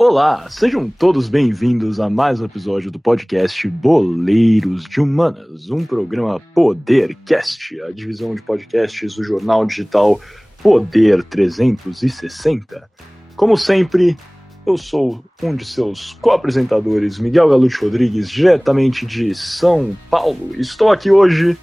Olá, sejam todos bem-vindos a mais um episódio do podcast Boleiros de Humanas, um programa Podercast, a divisão de podcasts do jornal digital Poder 360. Como sempre, eu sou um de seus co-apresentadores, Miguel Galute Rodrigues, diretamente de São Paulo. Estou aqui hoje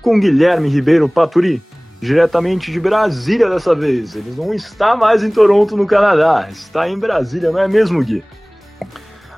com Guilherme Ribeiro Paturi, diretamente de Brasília dessa vez. Ele não está mais em Toronto, no Canadá, está em Brasília, não é mesmo, Gui?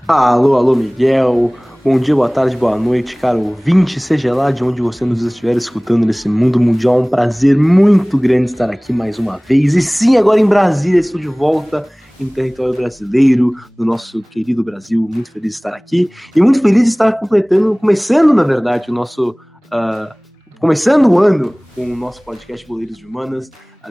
Alô, alô, Miguel. Bom dia, boa tarde, boa noite, cara ouvinte, seja lá de onde você nos estiver escutando nesse mundo mundial. É um prazer muito grande estar aqui mais uma vez. E sim, agora em Brasília, estou de volta em território brasileiro, no nosso querido Brasil. Muito feliz de estar aqui e muito feliz de estar completando, começando, na verdade, o nosso. Uh, começando o ano com o nosso podcast Boleiros de Humanas, uh,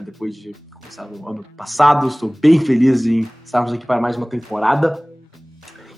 depois de começar no ano passado. Estou bem feliz em estarmos aqui para mais uma temporada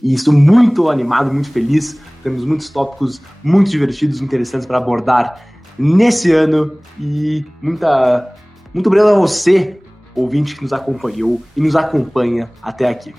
e estou muito animado, muito feliz. Temos muitos tópicos muito divertidos, interessantes para abordar nesse ano e muita muito obrigado a você, ouvinte que nos acompanhou e nos acompanha até aqui.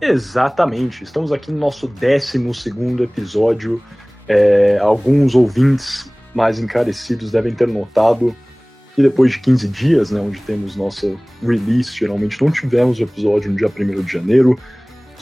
Exatamente, estamos aqui no nosso 12 episódio. É, alguns ouvintes mais encarecidos devem ter notado que depois de 15 dias, né, onde temos nossa release, geralmente não tivemos o episódio no dia 1 de janeiro.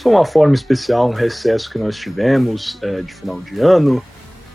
É uma forma especial, um recesso que nós tivemos é, de final de ano.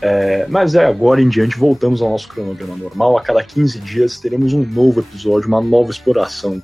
É, mas é agora em diante voltamos ao nosso cronograma normal. A cada 15 dias teremos um novo episódio, uma nova exploração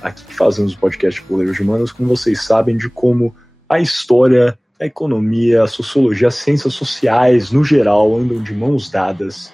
aqui que fazemos o podcast Boleiros de Humanas, como vocês sabem, de como a história, a economia, a sociologia, as ciências sociais, no geral, andam de mãos dadas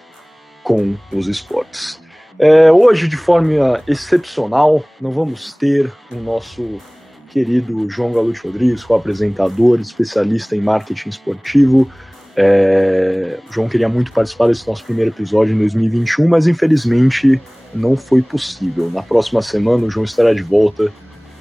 com os esportes. É, hoje, de forma excepcional, não vamos ter o nosso querido João Galute Rodrigues, co-apresentador, especialista em marketing esportivo. É, o João queria muito participar desse nosso primeiro episódio em 2021, mas infelizmente não foi possível. Na próxima semana, o João estará de volta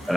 é,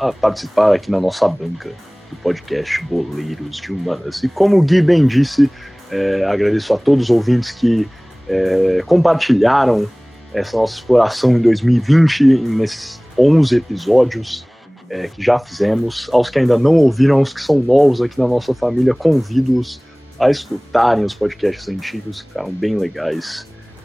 a participar aqui na nossa banca do podcast Boleiros de Humanas. E como o Gui bem disse, é, agradeço a todos os ouvintes que é, compartilharam essa nossa exploração em 2020, nesses 11 episódios é, que já fizemos. Aos que ainda não ouviram, aos que são novos aqui na nossa família, convido-os a escutarem os podcasts antigos, que ficaram bem legais.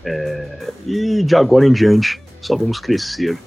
É, e de agora em diante, só vamos crescer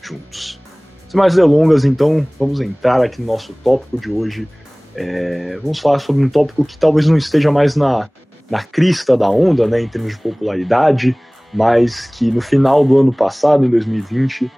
juntos. Sem mais delongas, então, vamos entrar aqui no nosso tópico de hoje. É, vamos falar sobre um tópico que talvez não esteja mais na, na crista da onda, né, em termos de popularidade, mas que no final do ano passado, em 2020,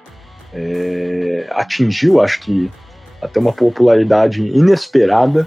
é, atingiu, acho que até uma popularidade inesperada,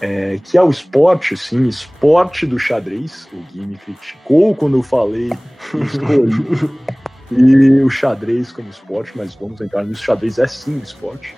é, que é o esporte, sim, esporte do xadrez. O Gui me criticou quando eu falei e o xadrez como esporte, mas vamos entrar nisso. O xadrez é sim esporte.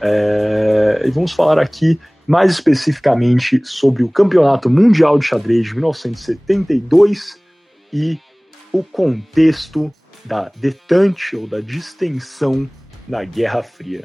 É, e vamos falar aqui mais especificamente sobre o Campeonato Mundial de Xadrez de 1972 e o contexto da detente ou da distensão na Guerra Fria.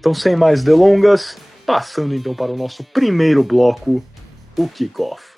Então, sem mais delongas, passando então para o nosso primeiro bloco, o kickoff.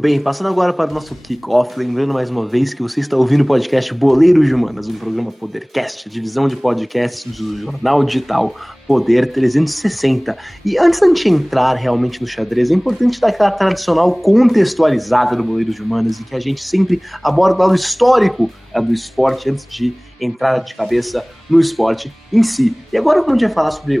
Bem, passando agora para o nosso kickoff, lembrando mais uma vez que você está ouvindo o podcast Boleiros de Humanas, um programa Podercast, divisão de podcasts do jornal digital Poder 360. E antes da gente entrar realmente no xadrez, é importante dar aquela tradicional contextualizada do Boleiros de Humanas e que a gente sempre aborda o lado histórico é, do esporte antes de entrar de cabeça no esporte em si. E agora, como a gente vai falar sobre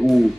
o,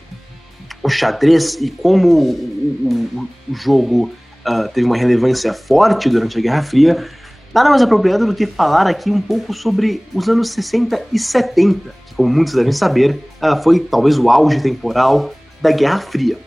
o xadrez e como o, o, o jogo uh, teve uma relevância forte durante a Guerra Fria, nada mais apropriado do que falar aqui um pouco sobre os anos 60 e 70, que, como muitos devem saber, uh, foi talvez o auge temporal da Guerra Fria.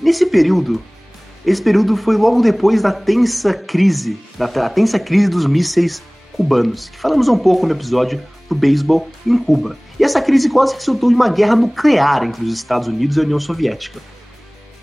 Nesse período, esse período foi logo depois da tensa crise, da tensa crise dos mísseis cubanos, que falamos um pouco no episódio do beisebol em Cuba. E essa crise quase resultou em uma guerra nuclear entre os Estados Unidos e a União Soviética.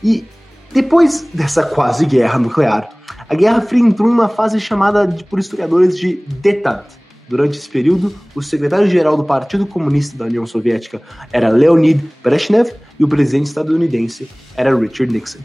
E depois dessa quase guerra nuclear, a Guerra Fria entrou em uma fase chamada de, por historiadores de détente. Durante esse período, o secretário-geral do Partido Comunista da União Soviética era Leonid Brezhnev e o presidente estadunidense era Richard Nixon.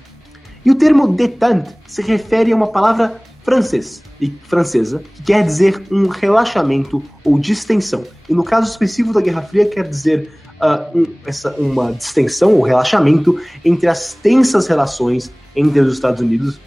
E o termo détente se refere a uma palavra francês e francesa que quer dizer um relaxamento ou distensão. E no caso específico da Guerra Fria quer dizer uh, um, essa, uma distensão ou relaxamento entre as tensas relações entre os Estados Unidos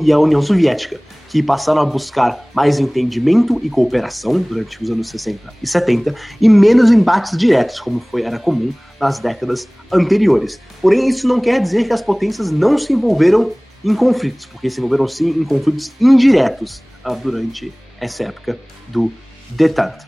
e a União Soviética, que passaram a buscar mais entendimento e cooperação durante os anos 60 e 70 e menos embates diretos, como foi era comum nas décadas anteriores. Porém, isso não quer dizer que as potências não se envolveram em conflitos, porque se envolveram sim em conflitos indiretos uh, durante essa época do detente.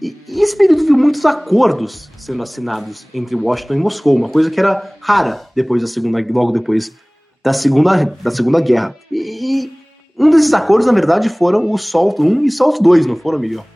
E, e esse período viu muitos acordos sendo assinados entre Washington e Moscou, uma coisa que era rara depois da segunda, logo depois da segunda, da segunda guerra. E um desses acordos, na verdade, foram o SALT 1 e SALT 2, não foram, Miguel?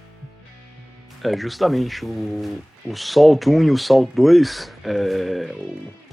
É, justamente, o, o SALT 1 e o SALT 2, é,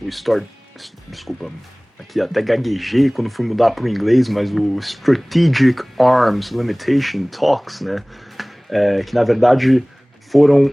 o, o Start, desculpa, aqui até gaguejei quando fui mudar para o inglês, mas o Strategic Arms Limitation Talks, né, é, que na verdade foram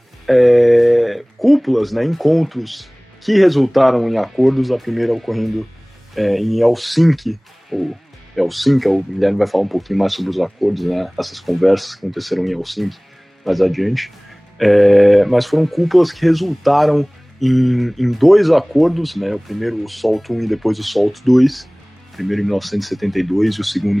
é, cúpulas, né, encontros que resultaram em acordos, a primeira ocorrendo é, em Helsinki, ou Helsinki, o Guilherme vai falar um pouquinho mais sobre os acordos, né, essas conversas que aconteceram em Helsinki mais adiante, é, mas foram cúpulas que resultaram em, em, dois acordos, né, o primeiro o SALT 1 e depois o SALT 2, o primeiro em 1972 e o segundo em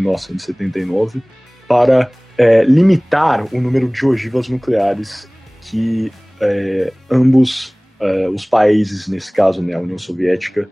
1979, para é, limitar o número de ogivas nucleares que é, ambos é, os países, nesse caso né, a União Soviética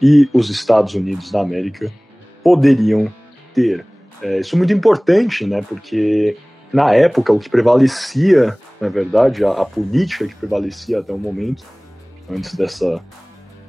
e os Estados Unidos da América, poderiam ter. É, isso é muito importante, né, porque na época o que prevalecia, na verdade, a, a política que prevalecia até o momento, antes dessa,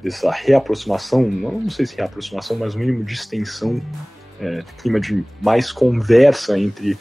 dessa reaproximação, não, sei se reaproximação, mas o mínimo de extensão, é, clima de mais conversa entre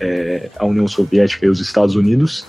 é, a União Soviética e os Estados Unidos,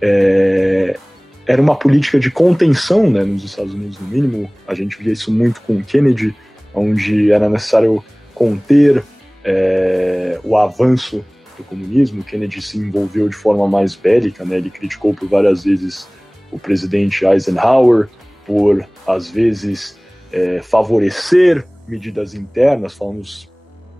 é, era uma política de contenção né, nos Estados Unidos, no mínimo. A gente via isso muito com Kennedy, onde era necessário conter é, o avanço do comunismo. Kennedy se envolveu de forma mais bélica, né, ele criticou por várias vezes o presidente Eisenhower por, às vezes, é, favorecer medidas internas. Falamos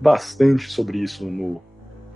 bastante sobre isso no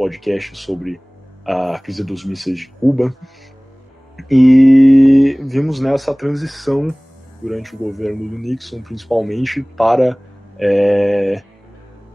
podcast sobre a crise dos mísseis de Cuba. E vimos nessa transição durante o governo do Nixon, principalmente, para é,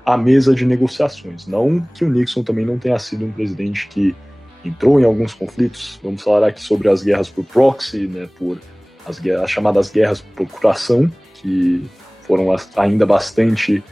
a mesa de negociações. Não que o Nixon também não tenha sido um presidente que entrou em alguns conflitos. Vamos falar aqui sobre as guerras por proxy, né, por as, as chamadas guerras por procuração, que foram ainda bastante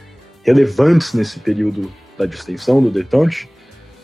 relevantes nesse período da distensão do detente.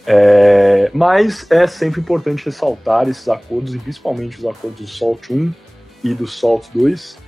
É, mas é sempre importante ressaltar esses acordos, e principalmente os acordos do SALT 1 e do SALT 2,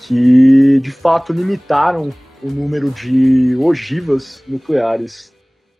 que de fato limitaram o número de ogivas nucleares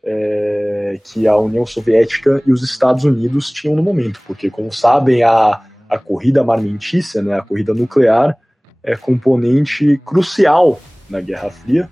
é, que a União Soviética e os Estados Unidos tinham no momento, porque, como sabem, a, a corrida armamentícia, né, a corrida nuclear, é componente crucial na Guerra Fria,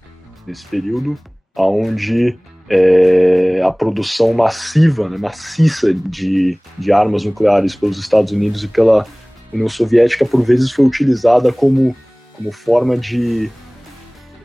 nesse período, onde é, a produção massiva, né, maciça de, de armas nucleares pelos Estados Unidos e pela União Soviética, por vezes foi utilizada como, como forma de,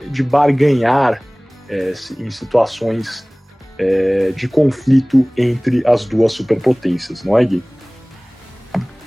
de barganhar é, em situações é, de conflito entre as duas superpotências, não é, Gui?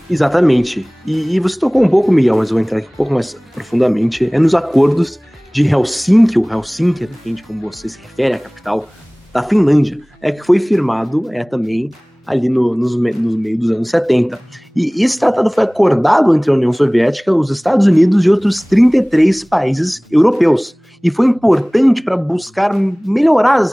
Exatamente. E, e, você tocou um pouco, Miguel, mas eu vou entrar aqui um pouco mais profundamente. É nos acordos de Helsinki, o Helsinki, depende como você se refere à capital da Finlândia, é que foi firmado é também ali no, nos, nos meio dos anos 70. E esse tratado foi acordado entre a União Soviética, os Estados Unidos e outros 33 países europeus. E foi importante para buscar melhorar as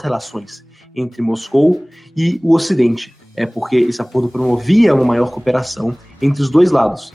relações entre Moscou e o Ocidente, é porque esse acordo promovia uma maior cooperação entre os dois lados.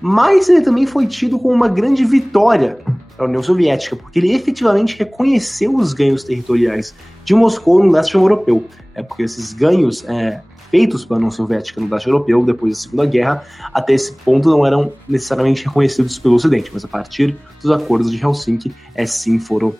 Mas ele também foi tido como uma grande vitória a União Soviética, porque ele efetivamente reconheceu os ganhos territoriais de Moscou no leste europeu. É porque esses ganhos é, feitos pela União Soviética no leste europeu depois da Segunda Guerra, até esse ponto não eram necessariamente reconhecidos pelo Ocidente, mas a partir dos acordos de Helsinki, é sim foram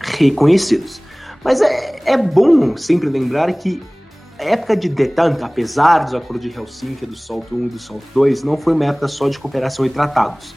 reconhecidos. Mas é, é bom sempre lembrar que a época de detente, apesar dos acordos de Helsinki, do SALT 1 e do SALT 2, não foi uma época só de cooperação e tratados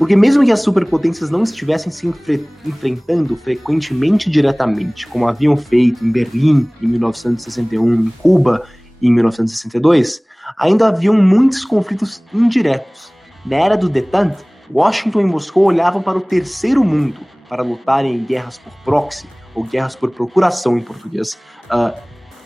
Porque mesmo que as superpotências não estivessem se enfre enfrentando frequentemente diretamente, como haviam feito em Berlim em 1961, em Cuba em 1962, ainda haviam muitos conflitos indiretos. Na era do detente, Washington e Moscou olhavam para o terceiro mundo para lutarem em guerras por proxy, ou guerras por procuração em português, uh,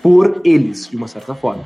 por eles, de uma certa forma.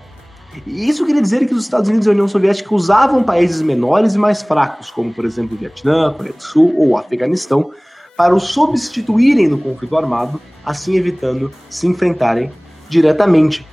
Isso queria dizer que os Estados Unidos e a União Soviética usavam países menores e mais fracos, como por exemplo o Vietnã, Coreia do Sul ou o Afeganistão, para os substituírem no conflito armado, assim evitando se enfrentarem diretamente.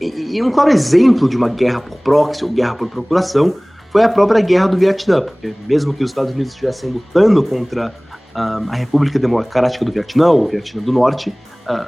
E, um claro exemplo de uma guerra por proxy ou guerra por procuração foi a própria guerra do Vietnã, porque mesmo que os Estados Unidos estivessem lutando contra uh, a República Democrática do Vietnã, ou Vietnã do Norte, uh,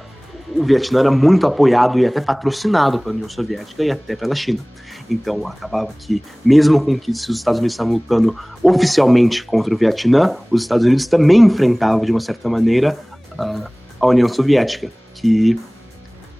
o Vietnã era muito apoiado e até patrocinado pela União Soviética e até pela China. Então acabava que, mesmo com que os Estados Unidos estavam lutando oficialmente contra o Vietnã, os Estados Unidos também enfrentavam, de uma certa maneira, uh, a União Soviética, que,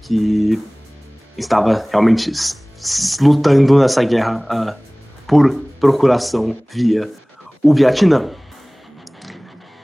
que estava realmente lutando nessa guerra uh, por procuração via o Vietnã.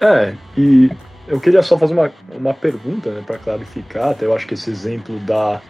É, e eu queria só fazer uma, uma pergunta, né, para clarificar, até eu acho que esse exemplo da,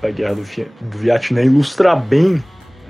da guerra do, do Vietnã ilustra bem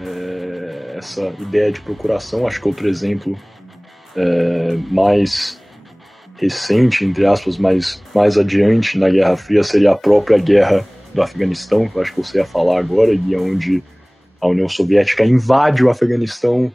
é, essa ideia de procuração. Acho que outro exemplo é, mais recente, entre aspas, mais, mais adiante na Guerra Fria seria a própria guerra do Afeganistão, que eu acho que você ia falar agora, e onde a União Soviética invade o Afeganistão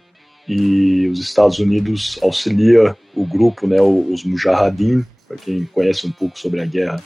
e os Estados Unidos auxilia o grupo, né, os Mujahideen, para quem conhece um pouco sobre a guerra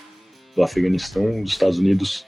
do Afeganistão, os Estados Unidos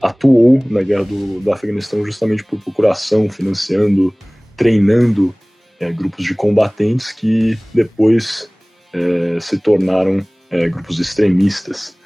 atuou na guerra do, do Afeganistão justamente por procuração, financiando, treinando é, grupos de combatentes que depois é, se tornaram é, grupos extremistas.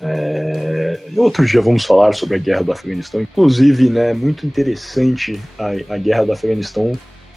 É, outro dia vamos falar sobre a guerra do Afeganistão. Inclusive, né, muito interessante a, a guerra do Afeganistão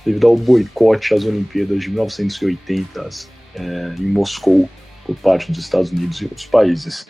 devido ao boicote às Olimpíadas de 1980 é, em Moscou por parte dos Estados Unidos e outros países.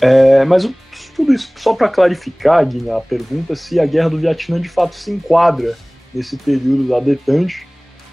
É, mas tudo isso só para clarificar, Guinha, a pergunta se a guerra do Vietnã de fato se enquadra nesse período da detente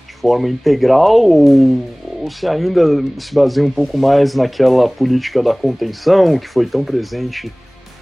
de forma integral ou, ou se ainda se baseia um pouco mais naquela política da contenção que foi tão presente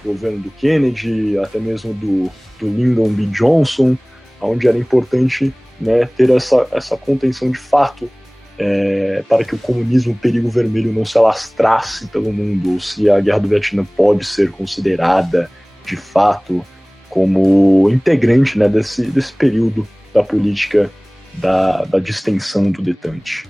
no governo do Kennedy, até mesmo do, do Lyndon B. Johnson, onde era importante né, ter essa, essa contenção de fato é, para que o comunismo, o perigo vermelho, não se alastrasse pelo mundo, ou se a guerra do Vietnã pode ser considerada de fato como integrante né, desse, desse período da política da, da distensão do detente.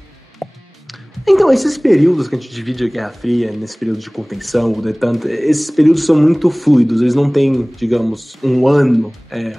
Então, esses períodos que a gente divide a Guerra Fria, nesse período de contenção, o detente, esses períodos são muito fluidos, eles não têm, digamos, um ano é,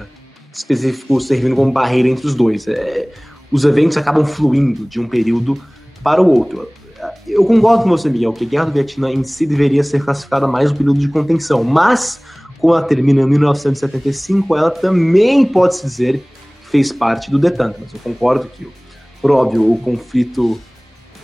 específico servindo como barreira entre os dois. É, os eventos acabam fluindo de um período para o outro. Eu concordo com você, Miguel, que a Guerra do Vietnã em si deveria ser classificada mais um período de contenção, mas quando ela termina em 1975, ela também pode-se dizer que fez parte do detente. Mas eu concordo que, por óbvio, o conflito,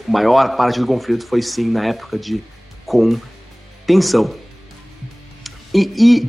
a maior parte do conflito foi sim na época de contenção. E, e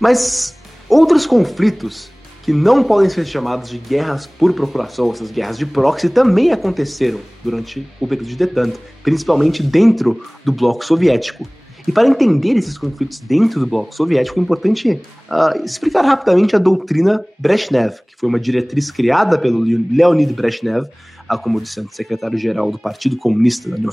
mas outros conflitos que não podem ser chamados de guerras por procuração, essas guerras de proxy, também aconteceram durante o período de detente, principalmente dentro do bloco soviético. E para entender esses conflitos dentro do bloco soviético, é importante uh, explicar rapidamente a doutrina Brezhnev, que foi uma diretriz criada pelo Leonid Brezhnev, uh, como disse antes, secretário-geral do Partido Comunista da União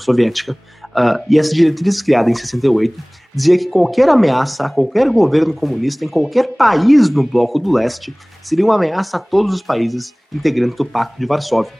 Soviética. Uh, e essa diretriz, criada em 68, dizia que qualquer ameaça a qualquer governo comunista em qualquer país no bloco do leste seria uma ameaça a todos os países integrantes do Pacto de Varsóvia.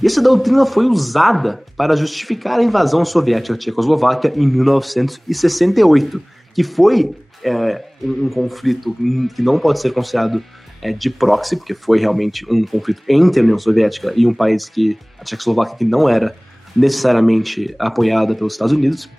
E essa doutrina foi usada para justificar a invasão soviética da Tchecoslováquia em 1968, que foi é, um, um, conflito que não pode ser considerado é, de proxy, porque foi realmente um conflito entre a União Soviética e um país que a Tchecoslováquia que não era necessariamente apoiada pelos Estados Unidos.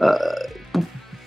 Uh,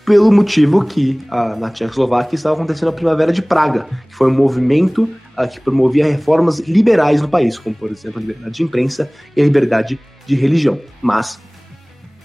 pelo motivo que uh, na Tchecoslováquia estava acontecendo a Primavera de Praga, que foi um movimento uh, que promovia reformas liberais no país, como, por exemplo, a liberdade de imprensa e a liberdade de religião. Mas,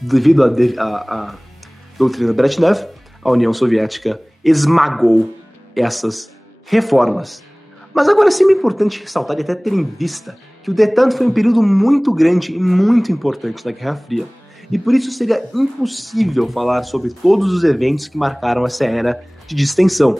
devido à doutrina Brezhnev, a União Soviética esmagou essas reformas. Mas agora é sempre importante ressaltar e até ter em vista que o detente foi um período muito grande e muito importante da Guerra Fria. E por isso seria impossível falar sobre todos os eventos que marcaram essa era de distensão.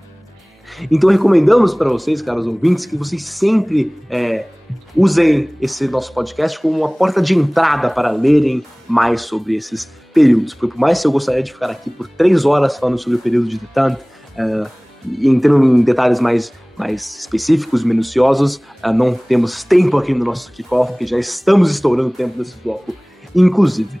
Então recomendamos para vocês, caros ouvintes, que vocês sempre é, usem esse nosso podcast como uma porta de entrada para lerem mais sobre esses períodos. Por mais que eu gostaria de ficar aqui por três horas falando sobre o período de detente, é, e entrando em detalhes mais, mais específicos, minuciosos, é, não temos tempo aqui no nosso kickoff, porque já estamos estourando o tempo desse bloco, inclusive.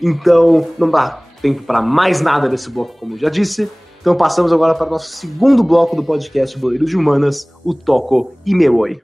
Então, não dá tempo para mais nada desse bloco, como eu já disse. Então passamos agora para o nosso segundo bloco do podcast Boleiros de Humanas, o Toco e Meoi.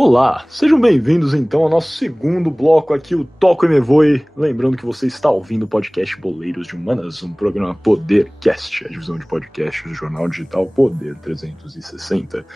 Olá, sejam bem-vindos então ao nosso segundo bloco aqui, o Toco e Me Voe. Lembrando que você está ouvindo o podcast Boleiros de Humanas, um programa Podercast, a divisão de podcasts do jornal digital Poder 360.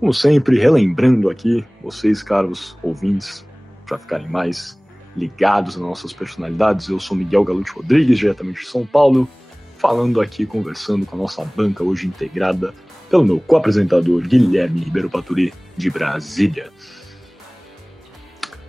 Como sempre, relembrando aqui vocês, caros ouvintes, para ficarem mais ligados nas nossas personalidades, eu sou Miguel Galute Rodrigues, diretamente de São Paulo, falando aqui, conversando com a nossa banca hoje integrada pelo meu co-apresentador Guilherme Ribeiro Paturi, de Brasília.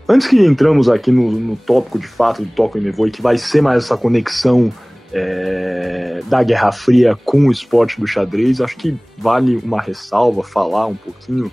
Antes que entramos aqui no, no tópico de fato do Toco Nevoi, que vai ser mais essa conexão é, da Guerra Fria com o esporte do xadrez, acho que vale uma ressalva, falar um pouquinho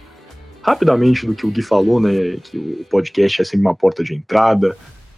rapidamente do que o Gui falou, né? Que o podcast é sempre uma porta de entrada.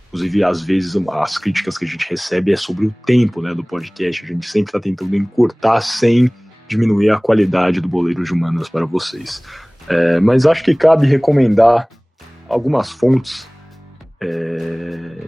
Inclusive, às vezes, as críticas que a gente recebe é sobre o tempo né, do podcast. A gente sempre está tentando encurtar sem diminuir a qualidade do boleiro de humanas para vocês. É, mas acho que cabe recomendar algumas fontes é,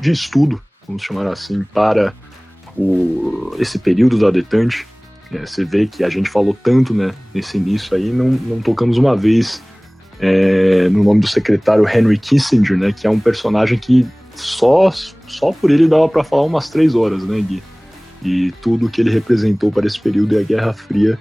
de estudo, vamos chamar assim, para o, esse período da detente. É, você vê que a gente falou tanto né, nesse início aí, não, não tocamos uma vez é, no nome do secretário Henry Kissinger, né, que é um personagem que só, só por ele dava para falar umas três horas, né, Gui? e tudo que ele representou para esse período e a Guerra Fria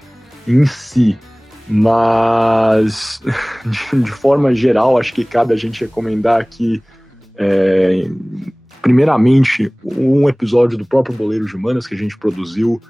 em si. Mas, de, de forma geral, acho que cabe a gente recomendar aqui, é, primeiramente, um episódio do próprio Boleiro de Humanas que a gente produziu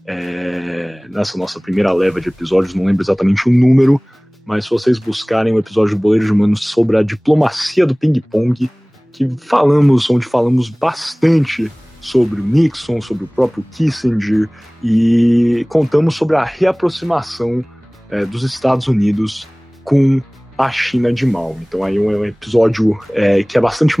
é, nessa nossa primeira leva de episódios, não lembro exatamente o número, mas se vocês buscarem o episódio do Boleiro de Humanos sobre a diplomacia do ping-pong, que falamos, onde falamos bastante sobre o Nixon, sobre o próprio Kissinger e contamos sobre a reaproximação é, dos Estados Unidos com a China de Mao. Então aí é um episódio é, que é bastante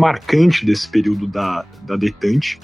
marcante desse período da, da detente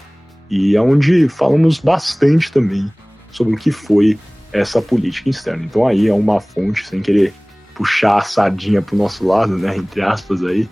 e é onde falamos bastante também sobre o que foi essa política externa. Então aí é uma fonte, sem querer puxar a sardinha para o nosso lado, né, entre aspas aí,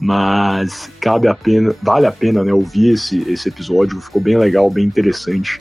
mas cabe a pena, vale a pena né, ouvir esse, esse episódio, ficou bem legal, bem interessante,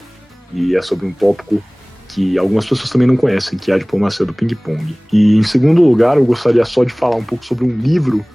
e é sobre um tópico que algumas pessoas também não conhecem, que é a diplomacia do ping-pong. E em segundo lugar, eu gostaria só de falar um pouco sobre um livro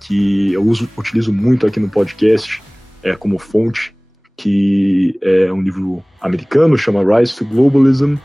que eu uso, utilizo muito aqui no podcast é, como fonte, que é um livro americano, chama Rise to Globalism,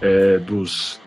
é, dos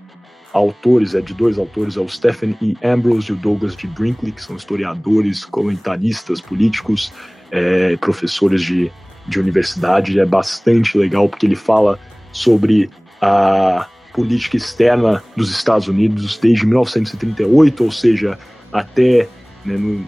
autores, é de dois autores, é o Stephen E. Ambrose e o Douglas de Brinkley, que são historiadores, comentaristas políticos, é, professores de, de universidade. É bastante legal porque ele fala sobre a política externa dos Estados Unidos desde 1938, ou seja, até né, no,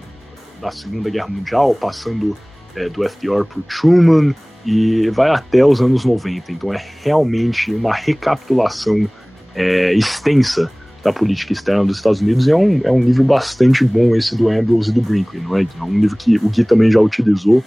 na Segunda Guerra Mundial, passando é, do FDR por Truman e vai até os anos 90. Então é realmente uma recapitulação é, extensa da política externa dos Estados Unidos e é um, é um livro bastante bom esse do Ambrose e do Brinkley, não é? É um livro que o Gui também já utilizou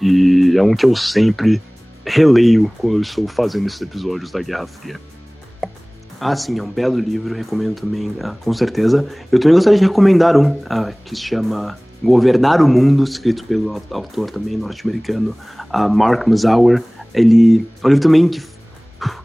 e é um que eu sempre releio quando eu estou fazendo esses episódios da Guerra Fria. Ah, sim, é um belo livro, recomendo também, ah, com certeza. Eu também gostaria de recomendar um ah, que se chama Governar o Mundo, escrito pelo autor também norte-americano ah, Mark Mazauer. Ele é um livro também que,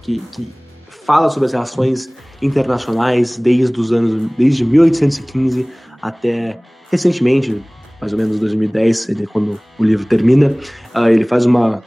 que, que fala sobre as relações internacionais desde os anos desde 1815 até recentemente, mais ou menos 2010, ele, quando o livro termina, uh, ele faz uma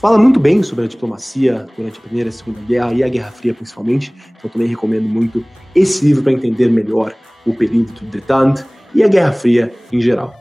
fala muito bem sobre a diplomacia durante a Primeira e a Segunda Guerra e a Guerra Fria principalmente. Então também recomendo muito esse livro para entender melhor o período do detente e a Guerra Fria em geral.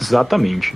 Exatamente.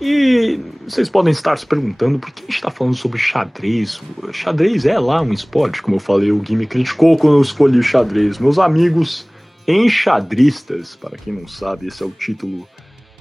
E vocês podem estar se perguntando por que a gente está falando sobre xadrez. Xadrez é lá um esporte, como eu falei, o Gui me criticou quando eu escolhi o xadrez. Meus amigos enxadristas, para quem não sabe, esse é o título,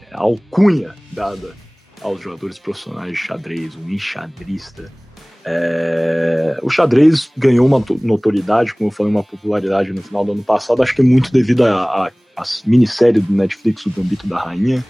é alcunha dada aos jogadores profissionais de xadrez, um enxadrista. É... O xadrez ganhou uma notoriedade, como eu falei, uma popularidade no final do ano passado, acho que é muito devido à minissérie do Netflix, O Gambito da Rainha,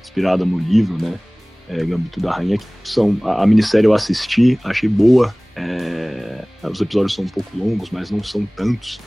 inspirada no livro, né? É, Gambito da Rainha, que são a, a minissérie eu assisti, achei boa. É, os episódios são um pouco longos, mas não são tantos.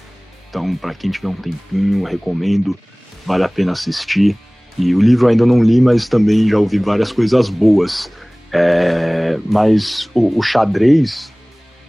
Então, para quem tiver um tempinho, recomendo, vale a pena assistir. E o livro ainda não li, mas também já ouvi várias coisas boas. É, mas o, o, xadrez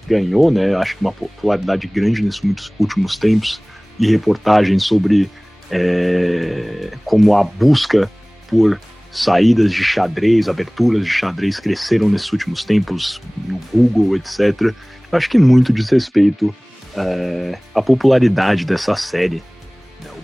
ganhou, né? Acho que uma popularidade grande nesses muitos últimos tempos e reportagens sobre é, como a busca por saídas de xadrez, aberturas de xadrez cresceram nesses últimos tempos no Google, etc. Acho que muito diz respeito é, à popularidade dessa série,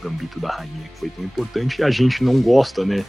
Gambito da Rainha, que foi tão importante. E a gente não gosta, né,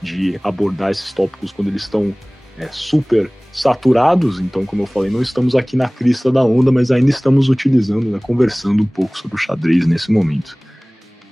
de abordar esses tópicos quando eles estão é, super saturados. Então, como eu falei, não estamos aqui na crista da onda, mas ainda estamos utilizando, né, conversando um pouco sobre o xadrez nesse momento.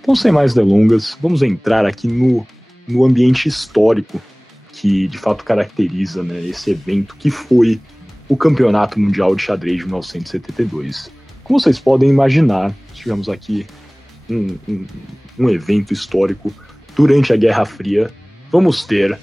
Então, sem mais delongas, vamos entrar aqui no no ambiente histórico que de fato caracteriza né, esse evento que foi o Campeonato Mundial de Xadrez de 1972. Como vocês podem imaginar, tivemos aqui um, um, um evento histórico durante a Guerra Fria. Vamos ter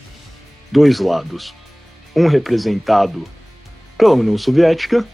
dois lados, um representado pela União Soviética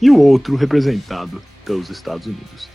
e o outro representado pelos Estados Unidos.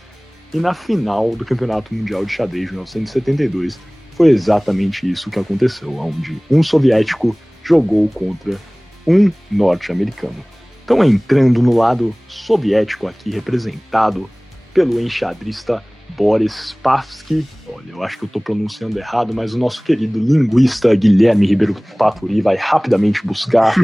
E na final do Campeonato Mundial de Xadrez de 1972, foi exatamente isso que aconteceu, onde um soviético jogou contra um norte-americano. Então, entrando no lado soviético aqui, representado pelo enxadrista Boris Spassky. Olha, eu acho que eu estou pronunciando errado, mas o nosso querido linguista Guilherme Ribeiro Paturi vai rapidamente buscar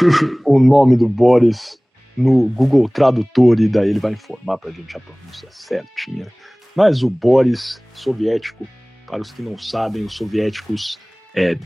o nome do Boris no Google Tradutor e daí ele vai informar para a gente a pronúncia certinha. Mas o Boris soviético para os que não sabem, os soviéticos é,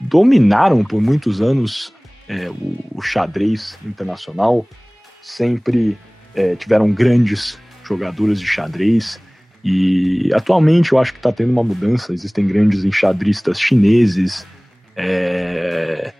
dominaram por muitos anos é, o, o, xadrez internacional, sempre é, tiveram grandes jogadores de xadrez e atualmente eu acho que está tendo uma mudança. Existem grandes enxadristas chineses, é,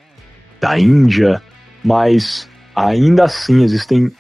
da Índia, mas ainda assim existem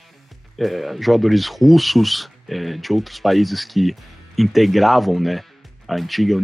é, jogadores russos é, de outros países que integravam né, a antiga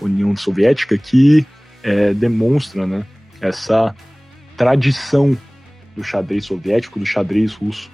União Soviética, que é, demonstra né, essa tradição do xadrez soviético, do xadrez russo.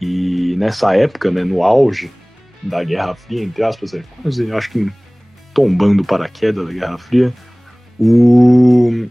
E nessa época, né, no auge da Guerra Fria, entre aspas, é quase, acho que tombando para a queda da Guerra Fria, o...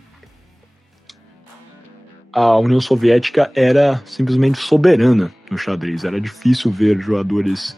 a União Soviética era simplesmente soberana no xadrez. Era difícil ver jogadores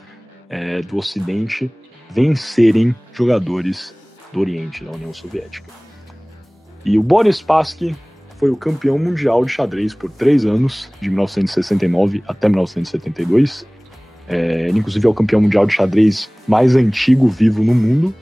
é, do Ocidente vencerem jogadores do Oriente, da União Soviética. E o Boris Spassky foi o campeão mundial de xadrez por três anos, de 1969 até 1972. É, ele, inclusive, é o campeão mundial de xadrez mais antigo vivo no mundo.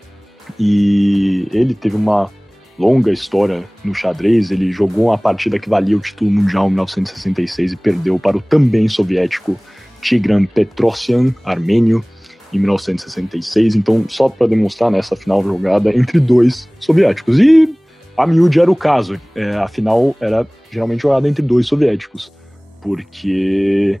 E ele teve uma longa história no xadrez. Ele jogou uma partida que valia o título mundial em 1966 e perdeu para o também soviético Tigran Petrosyan, armênio, em 1966, então só para demonstrar nessa né, final jogada entre dois soviéticos. E a miúde era o caso, é, a final era geralmente jogada entre dois soviéticos, porque,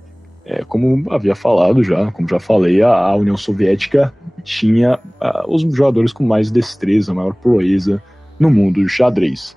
é, como havia falado já, como já falei, a, a União Soviética tinha a, os jogadores com mais destreza, maior proeza no mundo do xadrez.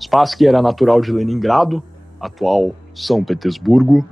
Spassky era natural de Leningrado, atual São Petersburgo,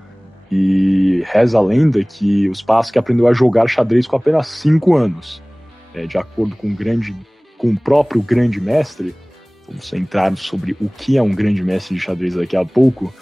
e reza a lenda que o Spassky aprendeu a jogar xadrez com apenas 5 anos. É, de acordo com, grande, com o próprio grande mestre, vamos entrar sobre o que é um grande mestre de xadrez daqui a pouco,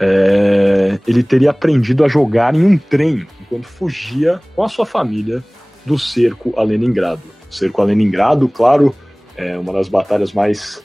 é, ele teria aprendido a jogar em um trem enquanto fugia com a sua família do cerco a Leningrado. O cerco a Leningrado, claro, é uma das batalhas mais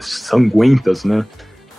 sanguentas né,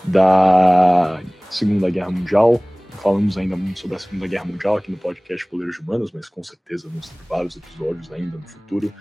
da Segunda Guerra Mundial, falamos ainda muito sobre a Segunda Guerra Mundial aqui no podcast Poleiros Humanos, mas com certeza vamos ter vários episódios ainda no futuro.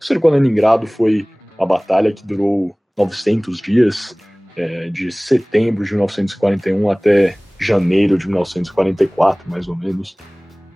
O cerco a Leningrado foi a batalha que durou 900 dias, é, de setembro de 1941 até janeiro de 1944, mais ou menos,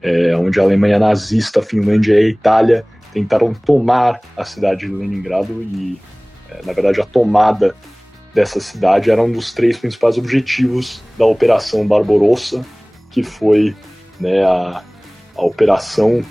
é, onde a Alemanha nazista, a Finlândia e a Itália tentaram tomar a cidade de Leningrado e, é, na verdade, a tomada dessa cidade era um dos três principais objetivos da Operação Barbarossa, que foi né, a, a operação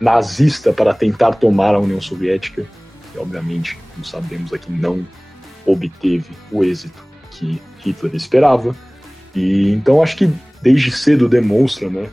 nazista para tentar tomar a União Soviética, que obviamente, como sabemos aqui, não obteve o êxito que Hitler esperava. E então acho que desde cedo demonstra, né,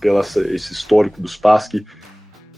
pelo esse histórico dos Spassky,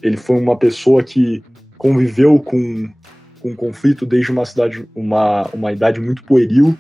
ele foi uma pessoa que conviveu com com conflito desde uma cidade uma, uma idade muito pueril.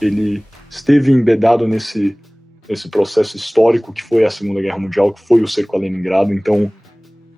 Ele esteve embedado nesse esse processo histórico que foi a Segunda Guerra Mundial, que foi o cerco a Leningrado. Então,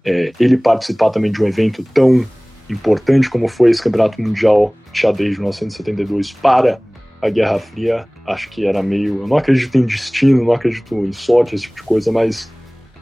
é, ele participar também de um evento tão importante como foi esse Campeonato Mundial de Xadrez de 1972 para a Guerra Fria, acho que era meio. Eu não acredito em destino, não acredito em sorte, esse tipo de coisa, mas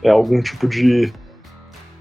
é algum tipo de.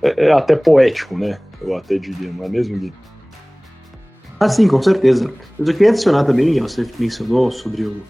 É, é até poético, né? Eu até diria, não é mesmo, Gui? Ah, sim, com certeza. Eu só queria adicionar também, você mencionou sobre o,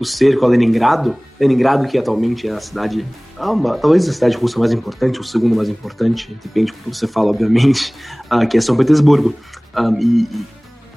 o cerco a Leningrado. Leningrado, que atualmente é a cidade, uma, talvez a cidade russa mais importante, ou segundo mais importante, depende do que você fala, obviamente, uh, que é São Petersburgo. Um, e,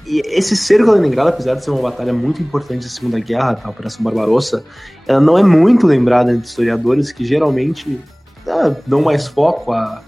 e, esse cerco a Leningrado, apesar de ser uma batalha muito importante da Segunda Guerra, a Operação Barbarossa, ela não é muito lembrada entre historiadores que geralmente uh, dão mais foco à,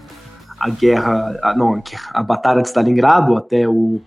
à guerra, não, a batalha de Stalingrado até o,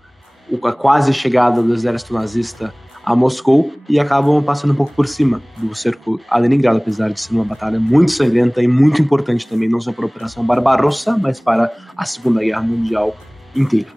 o, a quase chegada do exército nazista a Moscou e acabam passando um pouco por cima do cerco a Leningrado, apesar de ser uma batalha muito sangrenta e muito importante também, não só para a Operação Barbarossa, mas para a Segunda Guerra Mundial inteira.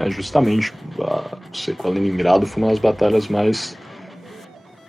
É justamente, o cerco a Leningrado foi uma das batalhas mais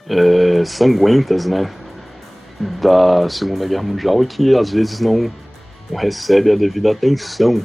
é, sanguentas, né, da Segunda Guerra Mundial e que às vezes não, não recebe a devida atenção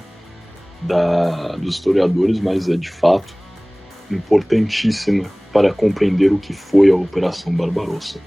da, dos historiadores, mas é de fato importantíssima para compreender o que foi a Operação Barbarossa.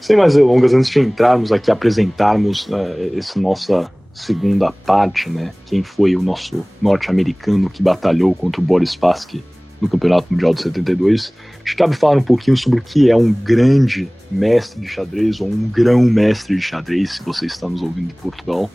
Sem mais delongas, antes de entrarmos aqui, apresentarmos uh, essa nossa segunda parte, né? Quem foi o nosso norte-americano que batalhou contra o Boris Spassky no Campeonato Mundial de 72. Acho que cabe falar um pouquinho sobre o que é um grande mestre de xadrez ou um grão-mestre de xadrez, se você está nos ouvindo de Portugal.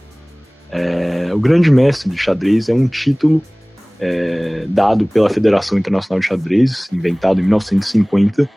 É, o grande mestre de xadrez é um título é, dado pela Federação Internacional de Xadrez, inventado em 1950,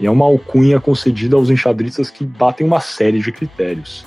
e é uma alcunha concedida aos enxadristas que batem uma série de critérios.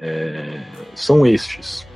É, são estes.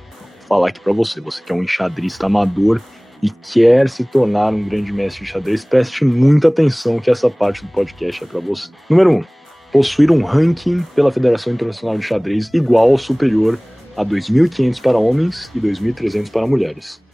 Vou falar aqui para você, você que é um enxadrista amador e quer se tornar um grande mestre de xadrez, preste muita atenção que essa parte do podcast é para você. Número 1. Um, possuir um ranking pela Federação Internacional de Xadrez igual ou superior a 2.500 para homens e 2.300 para mulheres.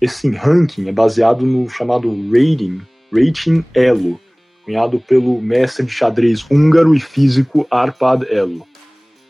Esse ranking é baseado no chamado rating, rating Elo, cunhado pelo mestre de xadrez húngaro e físico Arpad Elo,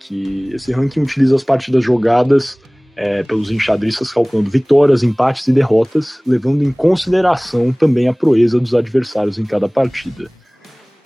que esse ranking utiliza as partidas jogadas é, pelos enxadristas calculando vitórias, empates e derrotas, levando em consideração também a proeza dos adversários em cada partida.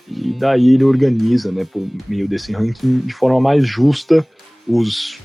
E daí ele organiza, né, por meio desse ranking, de forma mais justa os,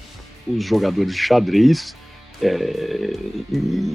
os jogadores de xadrez é,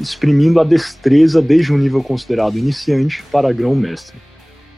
exprimindo a destreza desde um nível considerado iniciante para grão-mestre.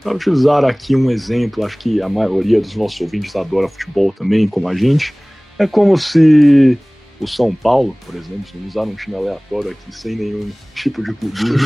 Para utilizar aqui um exemplo, acho que a maioria dos nossos ouvintes adora futebol também, como a gente, é como se o São Paulo, por exemplo, vamos usar um time aleatório aqui sem nenhum tipo de clubismo,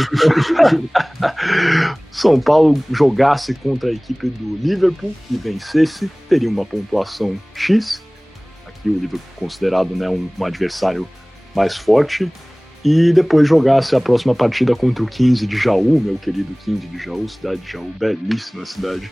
São Paulo jogasse contra a equipe do Liverpool e vencesse, teria uma pontuação X, aqui o Liverpool considerado né, um, um adversário mais forte e depois jogasse a próxima partida contra o 15 de Jaú, meu querido 15 de Jaú, cidade de Jaú, belíssima cidade,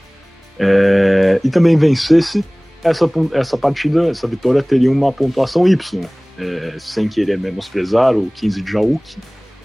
é, e também vencesse essa, essa partida, essa vitória teria uma pontuação Y, é, sem querer menosprezar o 15 de Jaú, que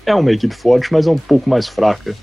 é uma equipe forte, mas é um pouco mais fraca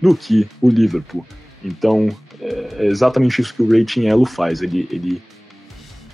do que o Liverpool. Então, é exatamente isso que o Rating Elo faz. Ele, ele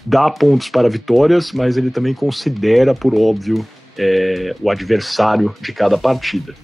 dá pontos para vitórias, mas ele também considera, por óbvio, é, o adversário de cada partida.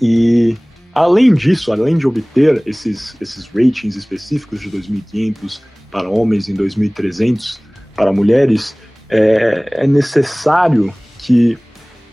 E além disso, além de obter esses, esses ratings específicos de 2.500 para homens e 2.300 para mulheres, é, é necessário que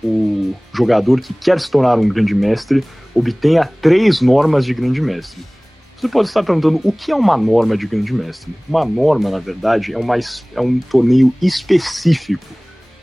o, jogador que quer se tornar um grande mestre obtenha três normas de grande mestre. Você pode estar perguntando o que é uma norma de grande mestre. Uma norma, na verdade, é, uma, é um torneio específico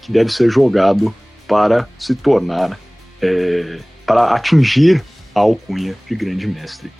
que deve ser jogado para se tornar, é, para atingir a alcunha de grande mestre.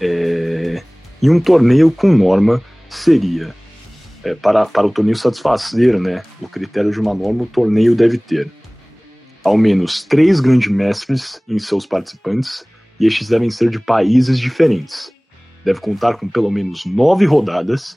É, e um torneio com norma seria, é, para, para o torneio satisfazer né, o critério de uma norma, o torneio deve ter ao menos três grandes mestres em seus participantes, e estes devem ser de países diferentes deve contar com pelo menos nove rodadas,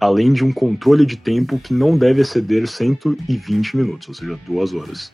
além de um controle de tempo que não deve exceder 120 minutos, ou seja, duas horas.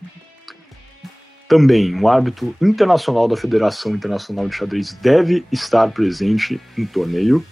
Também, um árbitro internacional da Federação Internacional de Xadrez deve estar presente no torneio,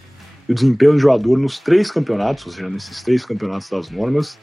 e o desempenho do jogador nos três campeonatos, ou seja, nesses três campeonatos das normas,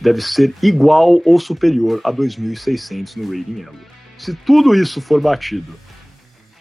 deve ser igual ou superior a 2.600 no rating elo. Se tudo isso for batido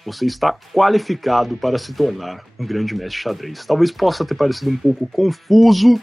você está qualificado para se tornar um grande mestre xadrez. Talvez possa ter parecido um pouco confuso,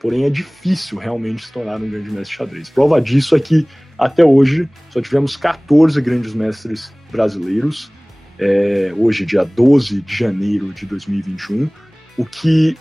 porém é difícil realmente se tornar um grande mestre xadrez. Prova disso é que até hoje só tivemos 14 grandes mestres brasileiros, é, hoje, dia 12 de janeiro de 2021, o que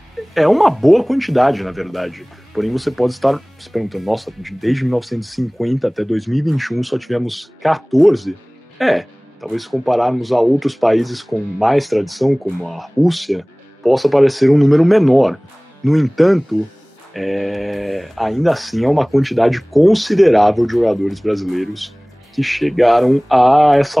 é uma boa quantidade, na verdade. Porém, você pode estar se perguntando: nossa, desde 1950 até 2021 só tivemos 14? É, talvez se compararmos a outros países com mais tradição, como a Rússia, possa parecer um número menor. No entanto, é, ainda assim é uma quantidade considerável de jogadores brasileiros que chegaram a essa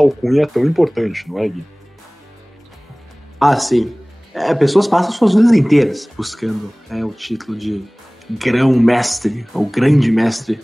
alcunha tão importante, não é, Gui? Ah, sim. É, pessoas passam suas vidas inteiras buscando é, o título de grão-mestre, ou grande mestre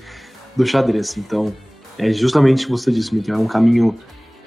do xadrez. Então, é justamente o que você disse, Miguel, é um caminho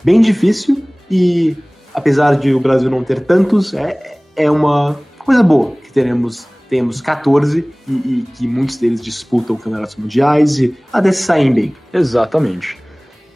bem difícil e apesar de o Brasil não ter tantos, é, é uma coisa boa que teremos temos 14 e, e, que muitos deles disputam campeonatos mundiais e até se saem bem. Exatamente.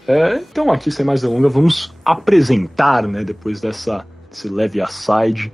É, então aqui sem mais delongas vamos apresentar, né, depois dessa desse leve aside,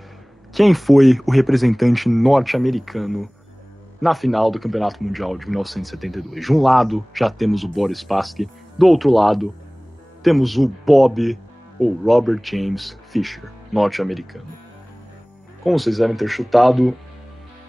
quem foi o representante norte-americano na final do Campeonato Mundial de 1972. De um lado já temos o Boris Spassky, do outro lado temos o Bob ou Robert James Fischer, norte-americano. Como vocês devem ter chutado,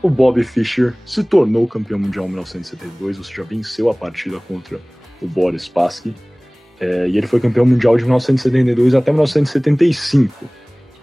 o Bob Fischer se tornou campeão mundial em 1972, ou seja, venceu a partida contra o Boris Spassky. É, e ele foi campeão mundial de 1972 até 1975.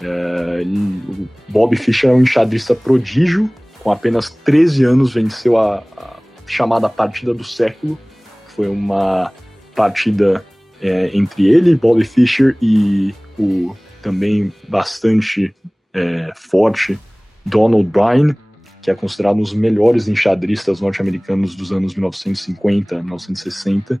É, o Bob Fischer é um enxadrista prodígio, com apenas 13 anos venceu a, a chamada partida do século, que foi uma partida é, entre ele, Bobby Fischer e o também bastante é, forte Donald Bryan, que é considerado um dos melhores enxadristas norte-americanos dos anos 1950, 1960.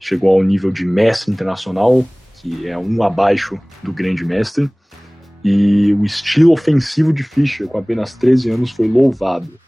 Chegou ao nível de mestre internacional, que é um abaixo do grande mestre. E o estilo ofensivo de Fischer, com apenas 13 anos, foi louvado,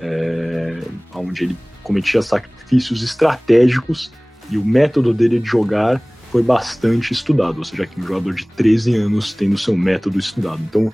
é, onde ele cometia sacrifícios estratégicos e o método dele de jogar foi bastante estudado, ou seja, que um jogador de 13 anos tendo seu método estudado. Então,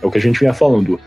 é o que a gente vinha falando.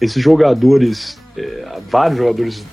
Esses jogadores, é, vários jogadores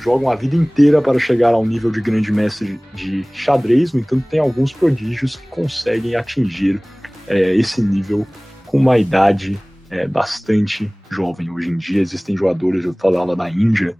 jogam a vida inteira para chegar ao nível de grande mestre de xadrez, no entanto, tem alguns prodígios que conseguem atingir é, esse nível com uma idade é, bastante jovem. Hoje em dia existem jogadores, eu falava da Índia,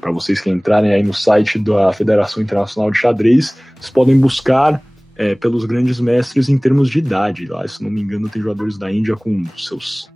para vocês que entrarem aí no site da Federação Internacional de Xadrez, vocês podem buscar é, pelos grandes mestres em termos de idade. Lá, se não me engano, tem jogadores da Índia com seus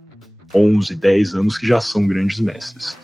11, 10 anos que já são grandes mestres.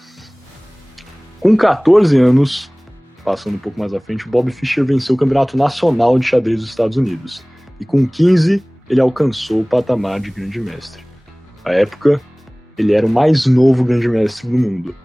Com 14 anos, passando um pouco mais à frente, Bob Fischer venceu o Campeonato Nacional de Xadrez dos Estados Unidos. E com 15, ele alcançou o patamar de grande mestre. À época, ele era o mais novo grande mestre do mundo.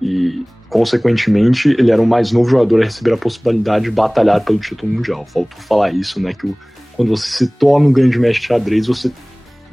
E Consequentemente, ele era o mais novo jogador a receber a possibilidade de batalhar pelo título mundial. Faltou falar isso, né? Que o, quando você se torna um grande mestre de xadrez, você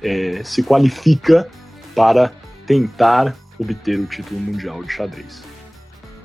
é, se qualifica para tentar obter o título mundial de xadrez.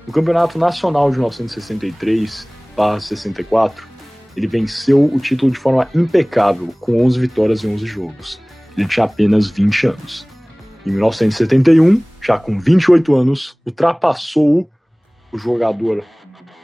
No Campeonato Nacional de 1963-64, ele venceu o título de forma impecável, com 11 vitórias em 11 jogos. Ele tinha apenas 20 anos. Em 1971, já com 28 anos, ultrapassou o jogador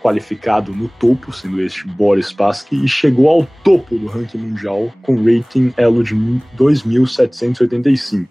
qualificado no topo, sendo este Boris Spassky, e chegou ao topo do ranking mundial com rating elo de 2.785.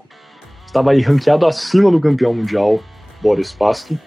Estava aí ranqueado acima do campeão mundial, Boris Spassky,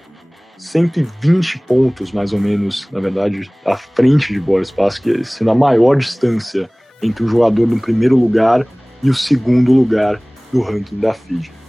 120 pontos, mais ou menos, na verdade, à frente de Boris Spassky, sendo a maior distância entre o jogador no primeiro lugar e o segundo lugar do ranking da FIDE.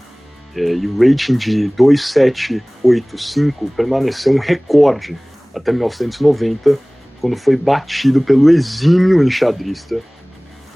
É, e o rating de 2,785 permaneceu um recorde até 1990, quando foi batido pelo exímio enxadrista,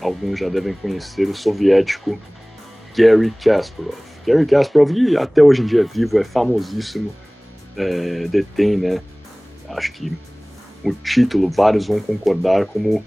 alguns já devem conhecer, o soviético Gary Kasparov. Gary Kasparov, que até hoje em dia é vivo, é famosíssimo, é, detém, né? Acho que o título, vários vão concordar, como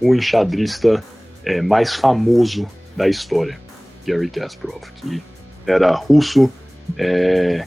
o enxadrista é, mais famoso da história, Gary Kasparov, que era russo, é,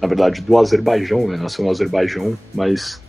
na verdade do Azerbaijão, né? nasceu no Azerbaijão, mas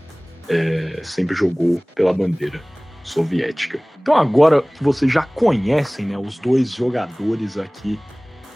é, sempre jogou pela bandeira soviética. Então agora que vocês já conhecem né, os dois jogadores aqui,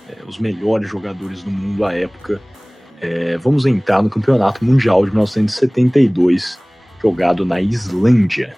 é, os melhores jogadores do mundo à época, é, vamos entrar no Campeonato Mundial de 1972, jogado na Islândia.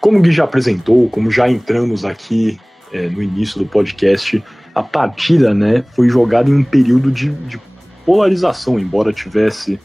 Como o Gui já apresentou, como já entramos aqui é, no início do podcast, a partida né, foi jogada em um período de, de polarização, embora tivesse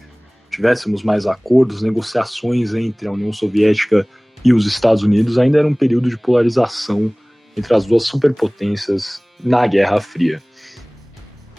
tivéssemos mais acordos, negociações entre a União Soviética e os Estados Unidos, ainda era um período de polarização entre as duas superpotências na Guerra Fria.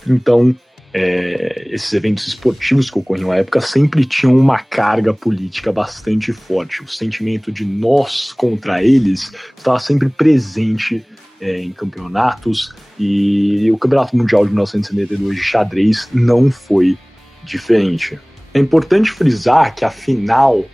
Então, é, esses eventos esportivos que ocorriam na época sempre tinham uma carga política bastante forte. O sentimento de nós contra eles estava sempre presente é, em campeonatos e o Campeonato Mundial de 1972 de xadrez não foi diferente. É importante frisar que a final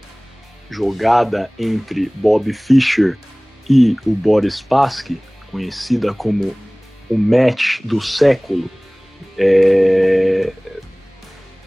jogada entre Bob Fischer e o Boris Spassky, conhecida como o match do século, é...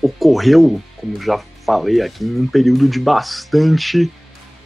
ocorreu, como já falei aqui, em um período de bastante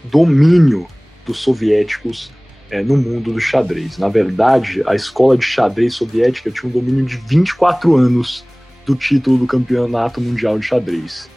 domínio dos soviéticos é, no mundo do xadrez. Na verdade, a escola de xadrez soviética tinha um domínio de 24 anos do título do campeonato mundial de xadrez.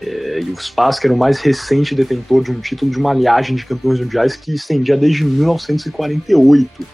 É, e o Spassky era o mais recente detentor de um título de uma linhagem de campeões mundiais que estendia desde 1948.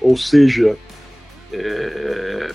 Ou seja, é,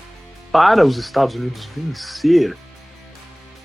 para os Estados Unidos vencer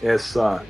essa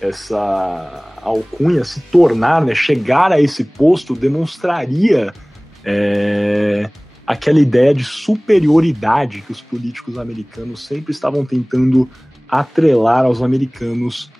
essa alcunha, se tornar, né, chegar a esse posto, demonstraria é, aquela ideia de superioridade que os políticos americanos sempre estavam tentando atrelar aos americanos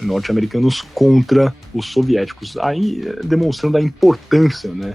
norte-americanos contra os soviéticos, aí demonstrando a importância, né,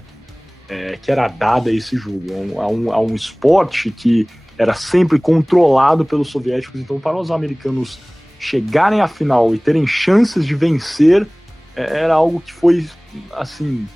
é, que era dada a esse jogo, a um, a um esporte que era sempre controlado pelos soviéticos, então para os americanos chegarem à final e terem chances de vencer é, era algo que foi assim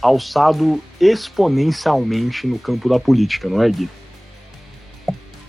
alçado exponencialmente no campo da política, não é, Gui?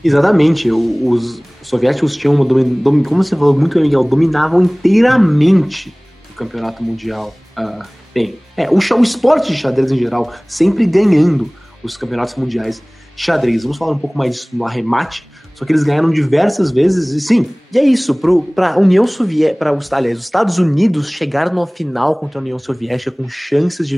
Exatamente. Os soviéticos tinham uma domin... como você falou muito Miguel, dominavam inteiramente o campeonato mundial. Uh, bem, é, o, o esporte de xadrez em geral, sempre ganhando os campeonatos mundiais de xadrez. Vamos falar um pouco mais disso no arremate, só que eles ganharam diversas vezes, e sim, e é isso, para a União Soviética, para os, aliás, os Estados Unidos chegaram na final contra a União Soviética com chances de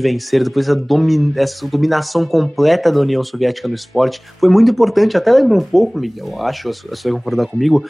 vencer, depois da domin, essa dominação completa da União Soviética no esporte. Foi muito importante, até lembra um pouco, Miguel, eu acho, você vai concordar comigo,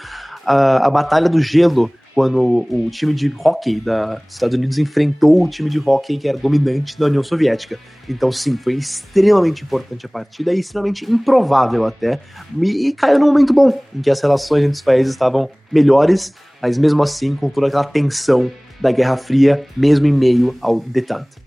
a, a Batalha do Gelo, quando o time de hockey da, dos Estados Unidos enfrentou o time de hockey que era dominante da União Soviética. Então, sim, foi extremamente importante a partida e extremamente improvável até. E, e caiu num momento bom, em que as relações entre os países estavam melhores, mas mesmo assim com toda aquela tensão da Guerra Fria, mesmo em meio ao detente.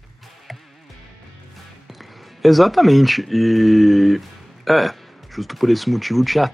Exatamente. E é, justo por esse motivo tinha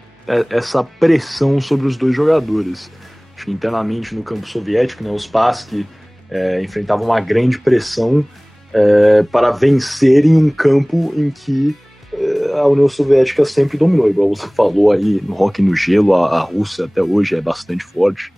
essa pressão sobre os dois jogadores. Acho que internamente no campo soviético, né, os Spassky é, enfrentavam uma grande pressão é, para vencer em um campo em que é, a União Soviética sempre dominou, igual você falou aí no rock no gelo, a, a Rússia até hoje é bastante forte.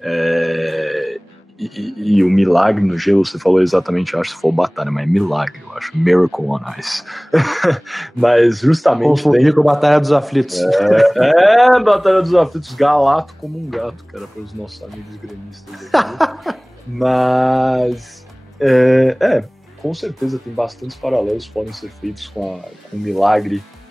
É, e, e, e, o milagre no gelo, você falou exatamente, eu acho que foi batalha, mas é milagre, eu acho. Miracle on Ice. mas justamente. Confundir tem... com a Batalha dos Aflitos. É, é, Batalha dos Aflitos, galato como um gato, cara, para os nossos amigos gremistas aqui. mas É, é, com certeza tem bastantes paralelos que podem ser feitos com, a, com o milagre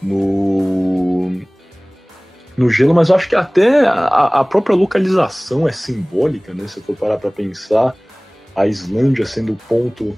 no, no gelo, mas eu acho que até a, a própria localização é simbólica, né? Se for parar para pensar, a Islândia sendo o ponto,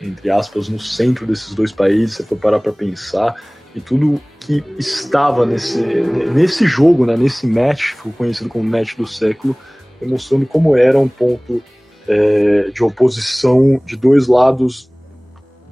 entre aspas, no centro desses dois países, se for parar para pensar, e tudo que estava nesse, nesse jogo, né, nesse match, foi conhecido como match do século, mostrando como era um ponto é, de oposição de dois lados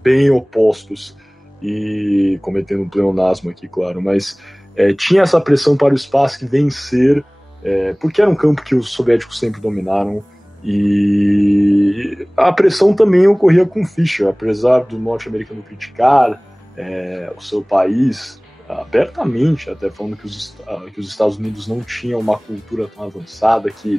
bem opostos e cometendo um pleonasmo aqui, claro, mas é, tinha essa pressão para o espaço vencer, é, porque era um campo que os soviéticos sempre dominaram e a pressão também ocorria com Fischer, apesar do norte-americano criticar é, o seu país abertamente, até falando que os, que os Estados Unidos não tinham uma cultura tão avançada, que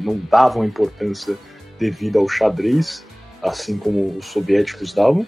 não davam importância devida ao xadrez, assim como os soviéticos davam.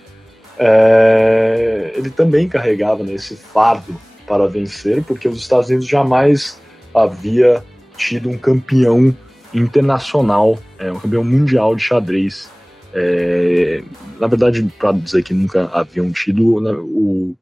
É, ele também carregava né, esse fardo para vencer, porque os Estados Unidos jamais havia tido um campeão internacional, é, um campeão mundial de xadrez. É, na verdade, para dizer que nunca haviam tido, né, o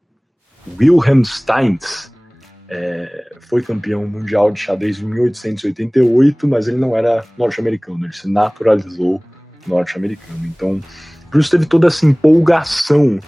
Wilhelm Steins é, foi campeão mundial de xadrez em 1888, mas ele não era norte-americano, ele se naturalizou norte-americano. Então, por isso teve toda essa empolgação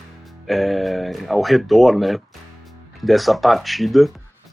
é, ao redor né, dessa partida,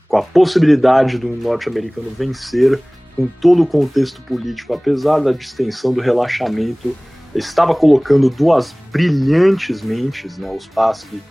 com a possibilidade do norte-americano vencer com todo o contexto político, apesar da distensão do relaxamento, estava colocando duas brilhantes mentes, né, os Spassky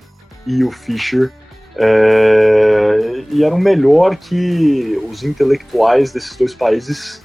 e o Fischer, é, e eram melhor que os intelectuais desses dois países,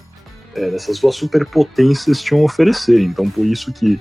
é, dessas duas superpotências, tinham a oferecer. Então, por isso que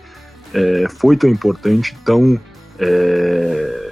é, foi tão importante, tão é,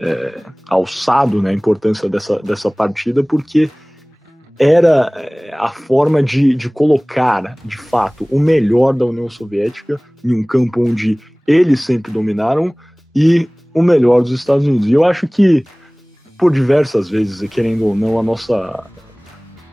é, alçado né, a importância dessa, dessa partida, porque era é, a forma de, de colocar, de fato, o melhor da União Soviética em um campo onde eles sempre dominaram e o melhor dos Estados Unidos. E eu acho que, por diversas vezes, querendo ou não, a nossa.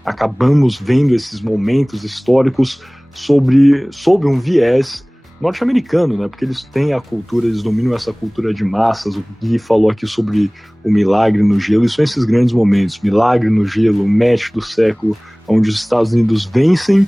acabamos vendo esses momentos históricos sobre, sobre um viés norte-americano, né? Porque eles têm a cultura, eles dominam essa cultura de massas. O Gui falou aqui sobre o milagre no gelo, e são esses grandes momentos: milagre no gelo, o match do século, onde os Estados Unidos vencem,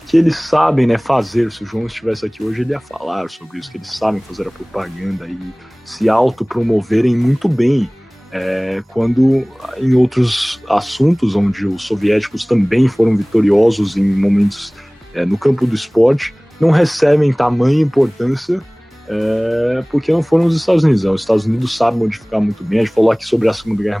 que eles sabem, né, fazer. Se o João estivesse aqui hoje, ele ia falar sobre isso, que eles sabem fazer a propaganda e se autopromoverem muito bem. É, quando em outros assuntos, onde os soviéticos também foram vitoriosos em momentos é, no campo do esporte, não recebem tamanha importância é, porque não foram os Estados Unidos. Né? Os Estados Unidos sabem modificar muito bem. A gente falou aqui sobre a Segunda Guerra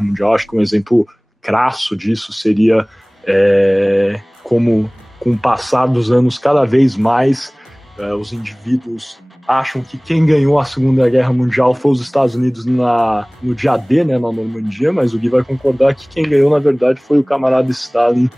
Mundial, acho que um exemplo crasso disso seria é, como, com o passar dos anos, cada vez mais é, os indivíduos acham que quem ganhou a Segunda Guerra Mundial foi os Estados Unidos na, no dia D, né, na Normandia, mas o Gui vai concordar que quem ganhou, na verdade, foi o camarada Stalin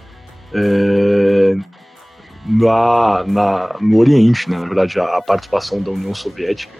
é, na, na, no Oriente, né? Na verdade, a, a participação da União Soviética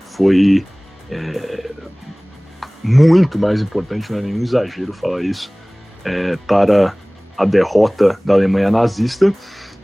foi é, muito mais importante, não é nenhum exagero falar isso, é, para a derrota da Alemanha nazista.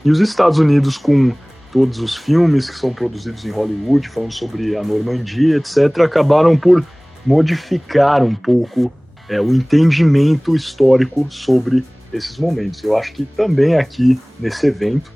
E os Estados Unidos, com todos os filmes que são produzidos em Hollywood, falando sobre a Normandia, etc., acabaram por modificar um pouco é, o entendimento histórico sobre esses momentos. Eu acho que também aqui nesse evento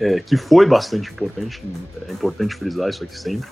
é, que foi bastante importante, é importante frisar isso aqui sempre.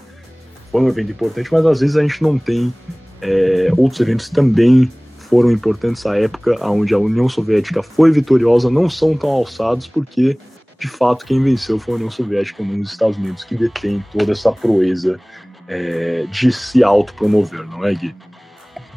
Foi um evento importante, mas às vezes a gente não tem é, outros eventos que também foram importantes à época, onde a União Soviética foi vitoriosa, não são tão alçados, porque de fato quem venceu foi a União Soviética, não os Estados Unidos, que detém toda essa proeza é, de se autopromover, não é, Gui?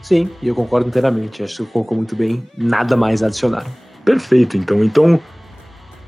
Sim, e eu concordo inteiramente. Acho que colocou muito bem, nada mais a adicionar. Perfeito, então. Então,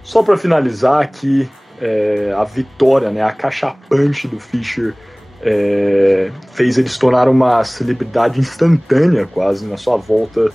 só para finalizar aqui, é, a vitória, né, a cachapante do Fischer é, fez ele se tornar uma celebridade instantânea quase na sua volta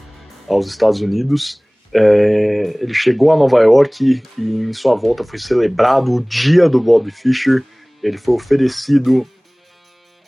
aos Estados Unidos. É, ele chegou a Nova York e, em sua volta foi celebrado o dia do Bob Fischer. Ele foi oferecido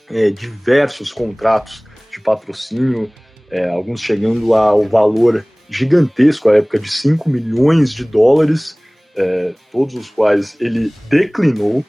é, diversos contratos de patrocínio, é, alguns chegando ao valor gigantesco à época de 5 milhões de dólares é, todos os quais ele declinou.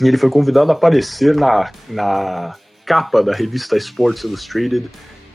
E ele foi convidado a aparecer na, na capa da revista Sports Illustrated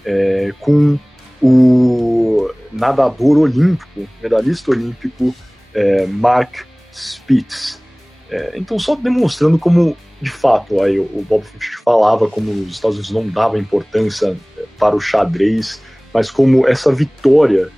é, com o nadador olímpico, medalhista olímpico é, Mark Spitz. É, então, só demonstrando como, de fato, aí o Bob Fischer falava como os Estados Unidos não davam importância é, para o xadrez, mas como essa vitória,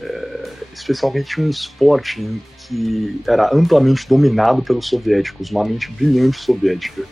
é, especialmente um esporte que era amplamente dominado pelos soviéticos, uma mente brilhante soviética,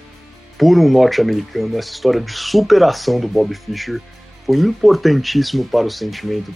por um norte-americano, essa história de superação do Bob Fischer foi importantíssimo para o sentimento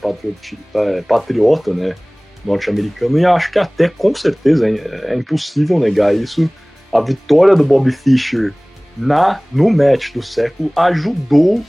é, patriota, né, norte-americano, e acho que até com certeza é, é, impossível negar isso. A vitória do Bob Fischer na no match do século ajudou,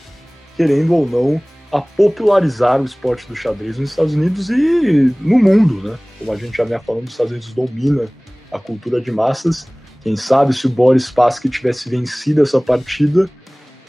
querendo ou não, a popularizar o esporte do xadrez nos Estados Unidos e no mundo, né? Como a gente já vinha falando, os Estados Unidos domina a cultura de massas. Quem sabe se o Boris Spassky tivesse vencido essa partida,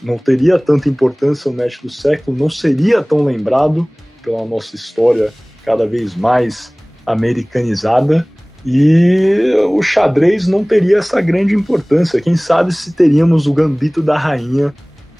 não teria tanta importância o match do século, não seria tão lembrado pela nossa história cada vez mais americanizada e o xadrez não teria essa grande importância. Quem sabe se teríamos o gambito da rainha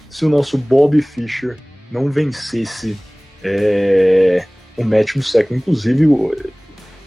se o nosso Bob Fischer não vencesse é, o match do século. Inclusive,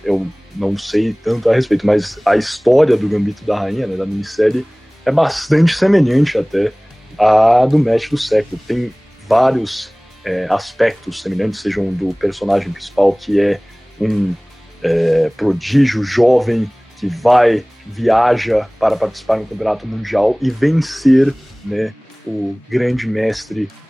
eu não sei tanto a respeito, mas a história do Gambito da Rainha, né, da minissérie, é bastante semelhante até à do match do século. Tem vários é, aspectos semelhantes, sejam do personagem principal, que é um é, prodígio jovem que vai, viaja para participar no campeonato mundial e vencer né, o grande mestre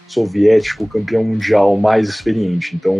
soviético, campeão mundial mais experiente. Então,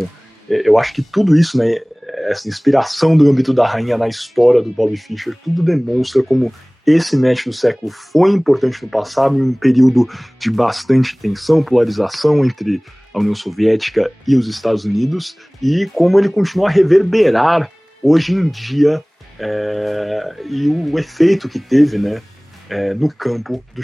é, eu acho que tudo isso, né, essa inspiração do Gambito da Rainha na história do Bobby Fischer, tudo demonstra como esse match do século foi importante no passado, em um período de bastante tensão, polarização entre a União Soviética e os Estados Unidos, e como ele continua a reverberar hoje em dia é, e o efeito que teve né, é, no campo do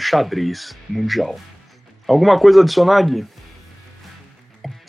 xadrez mundial. Alguma coisa a adicionar, Gui?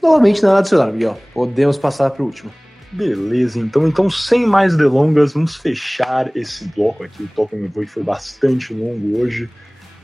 Novamente nada a adicionar, Miguel. Podemos passar para o último. Beleza, então, então sem mais delongas, vamos fechar esse bloco aqui. O Toca Me Voe foi bastante longo hoje,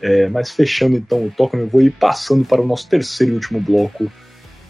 é, mas fechando então o Toca Me Voe e passando para o nosso terceiro e último bloco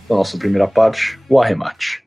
da nossa primeira parte, o arremate.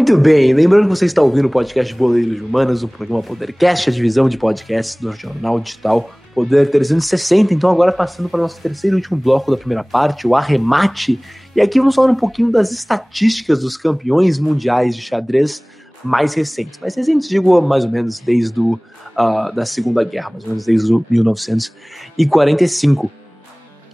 Muito bem, lembrando que você está ouvindo o podcast Boleiros Humanas, o programa Podercast, a divisão de podcasts do Jornal Digital Poder 360. Então, agora passando para o nosso terceiro e último bloco da primeira parte, o arremate. E aqui vamos falar um pouquinho das estatísticas dos campeões mundiais de xadrez mais recentes. Mais recentes, digo mais ou menos desde o, uh, da Segunda Guerra, mais ou menos desde o 1945.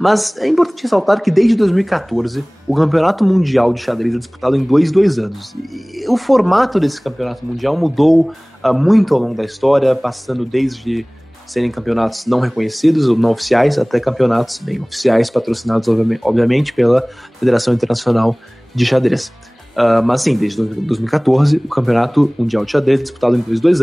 Mas é importante ressaltar que desde 2014 o Campeonato Mundial de Xadrez é disputado em dois, dois anos. E o formato desse Campeonato Mundial mudou uh, muito ao longo da história, passando desde serem campeonatos não reconhecidos ou não oficiais até campeonatos bem oficiais, patrocinados obviamente pela Federação Internacional de Xadrez. Uh, mas sim, desde 2014 o Campeonato Mundial de Xadrez é disputado em dois, dois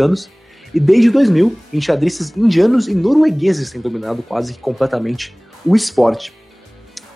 anos. E desde 2000, enxadristas indianos e noruegueses têm dominado quase que completamente o esporte.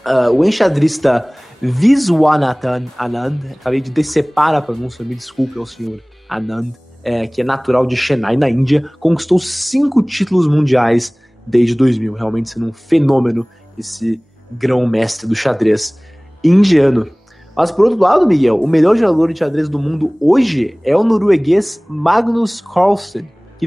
Uh, o enxadrista Viswanathan Anand, acabei de decepar a pronúncia, me desculpe ao senhor Anand, é, que é natural de Chennai, na Índia, conquistou cinco títulos mundiais desde 2000, realmente sendo um fenômeno esse grão-mestre do xadrez indiano. Mas por outro lado, Miguel, o melhor jogador de xadrez do mundo hoje é o norueguês Magnus Carlsen, que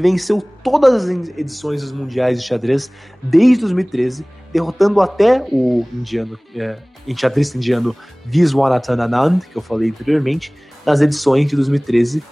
venceu todas as edições dos mundiais de xadrez desde 2013 derrotando até o indiano, é, enxadrista indiano Viswanathan Anand, que eu falei anteriormente, nas edições de 2013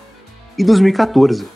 e 2014.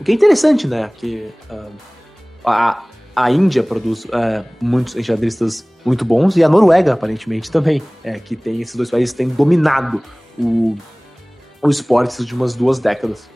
O que é interessante, né? Que uh, a, a Índia produz uh, muitos enxadristas muito bons e a Noruega, aparentemente, também, é, que tem esses dois países têm dominado o, o esporte de umas duas décadas.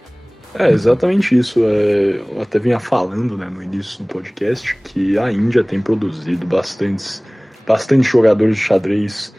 É exatamente isso. É, eu até vinha falando né, no início do podcast que a Índia tem produzido bastantes, bastante jogadores de xadrez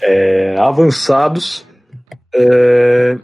é, avançados. É,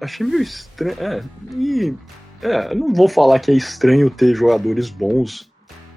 achei meio estranho. É, e, é, não vou falar que é estranho ter jogadores bons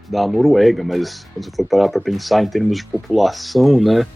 da Noruega, mas quando você for parar para pensar em termos de população, né,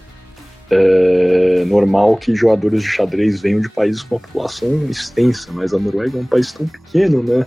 é normal que jogadores de xadrez venham de países com uma população extensa, mas a Noruega é um país tão pequeno, né,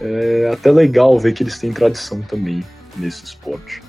é até legal ver que eles têm tradição também nesse esporte.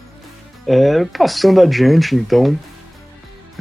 É, passando adiante, então,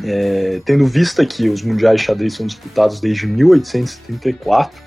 é, tendo vista que os mundiais de xadrez são disputados desde 1874,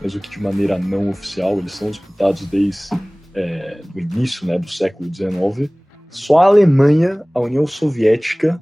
mesmo que de maneira não oficial, eles são disputados desde é, o início né, do século XIX, só a Alemanha, a União Soviética,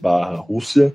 barra Rússia,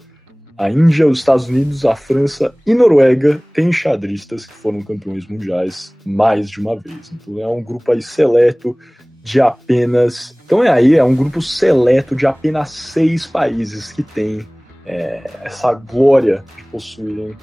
a Índia, os Estados Unidos, a França e Noruega têm xadristas que foram campeões mundiais mais de uma vez. Então é um grupo aí seleto de apenas. Então é aí, é um grupo seleto de apenas seis países que tem é, essa glória de possuírem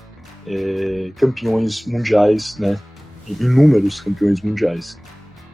é, campeões mundiais, né? Inúmeros campeões mundiais.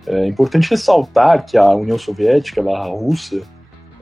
É importante ressaltar que a União Soviética, a Rússia,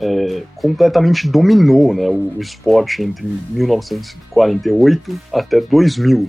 é, completamente dominou né, o, o, esporte entre 1948 até 2000,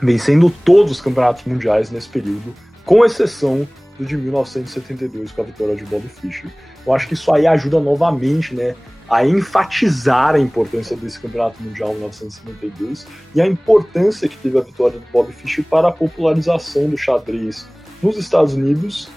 vencendo todos os campeonatos mundiais nesse período, com exceção do de 1972 com a vitória de Bob Fischer. Eu acho que isso aí ajuda novamente né, a enfatizar a importância desse campeonato mundial 1952 e a importância que teve a vitória do Bob Fischer para a popularização do xadrez nos Estados Unidos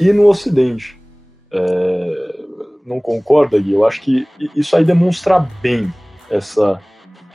e no Ocidente. É, não concorda, Gui? Eu acho que isso aí demonstra bem essa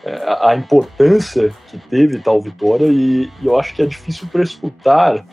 é, a importância que teve tal vitória e, e eu acho que é difícil prescutar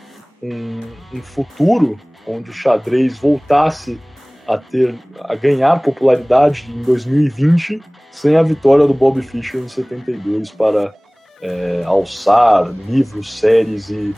um, um, futuro onde o xadrez voltasse a ter a ganhar popularidade em 2020 sem a vitória do Bob Fischer em 72 para é, alçar livros, séries e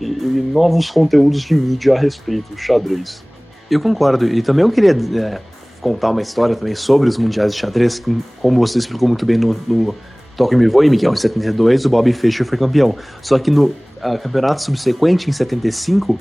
e, e, novos conteúdos de mídia a respeito do xadrez. Eu concordo. E também eu queria é, contar uma história também sobre os mundiais de xadrez, que, como você explicou muito bem no, no Toque Me Voe, que é em 72, o Bobby Fischer foi campeão. Só que no uh, campeonato subsequente, em 75,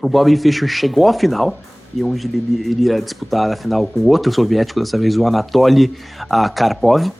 o Bobby Fischer chegou à final, e onde ele iria disputar a final com outro soviético, dessa vez o Anatoly uh, Karpov,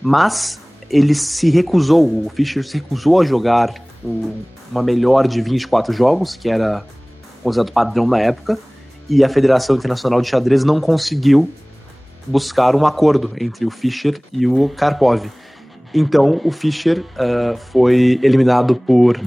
mas ele se recusou, o Fischer se recusou a jogar o, uma melhor de 24 jogos, que era considerado padrão na época, e a Federação Internacional de Xadrez não conseguiu buscar um acordo entre o Fischer e o Karpov. Então o Fischer uh, foi eliminado por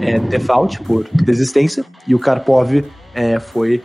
é, default, por desistência, e o Karpov é, foi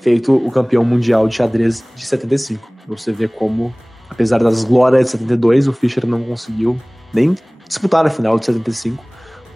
feito o campeão mundial de xadrez de 75. Você vê como, apesar das glórias de 72, o Fischer não conseguiu nem disputar a final de 75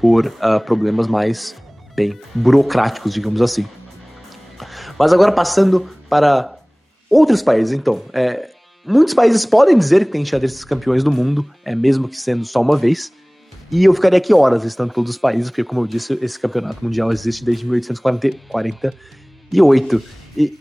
por uh, problemas mais bem burocráticos, digamos assim. Mas agora passando para outros países, então, é, muitos países podem dizer que tem xadrez campeões do mundo, é mesmo que sendo só uma vez. E eu ficaria aqui horas listando todos os países, porque, como eu disse, esse campeonato mundial existe desde 1848. E,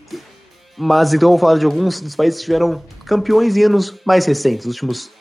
mas então eu vou falar de alguns dos países que tiveram campeões em anos mais recentes, os últimos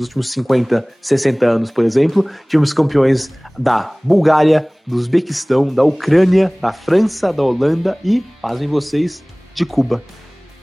nos últimos 50, 60 anos, por exemplo. Tivemos campeões da Bulgária, do Uzbequistão, da Ucrânia, da França, da Holanda e, pasmem vocês, de Cuba.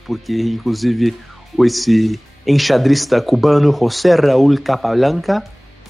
Porque, inclusive, esse enxadrista cubano José Raúl Capablanca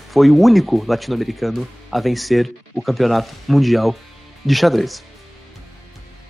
foi o único latino-americano a vencer o campeonato mundial de xadrez.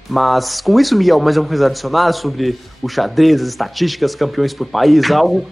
Mas com isso, Miguel, mais alguma coisa a adicionar sobre o xadrez, as estatísticas, campeões por país, algo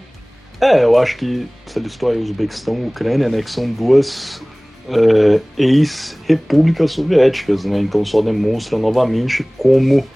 é, eu acho que você listou aí Uzbequistão e Ucrânia, né, que são duas é, ex-repúblicas soviéticas, né, então só demonstra novamente como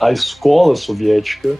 a escola soviética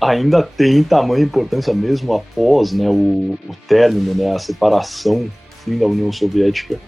ainda tem tamanha importância mesmo após né, o, o término, né, a separação, fim da União Soviética.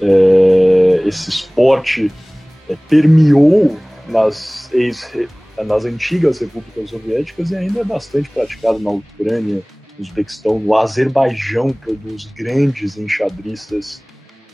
É, esse esporte é, permeou nas, ex, nas antigas repúblicas soviéticas e ainda é bastante praticado na Ucrânia, Uzbequistão, o Azerbaijão produz grandes enxadristas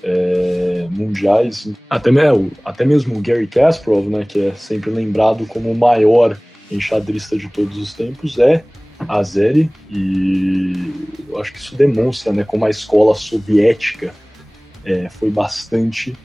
é, mundiais. Até, até mesmo o Gary Kasparov, né, que é sempre lembrado como o maior enxadrista de todos os tempos, é Azeri, e eu acho que isso demonstra né, como a escola soviética é, foi bastante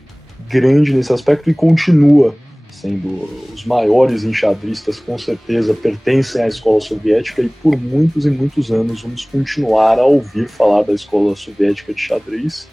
grande nesse aspecto e continua sendo os maiores enxadristas, com certeza pertencem à escola soviética e por muitos e muitos anos vamos continuar a ouvir falar da escola soviética de xadrez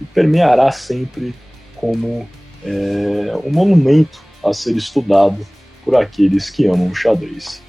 e permeará sempre como é um monumento a ser estudado por aqueles que amam o xadrez.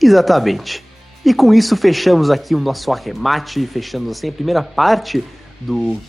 Exatamente. E com isso fechamos aqui o nosso arremate, fechamos assim a primeira parte do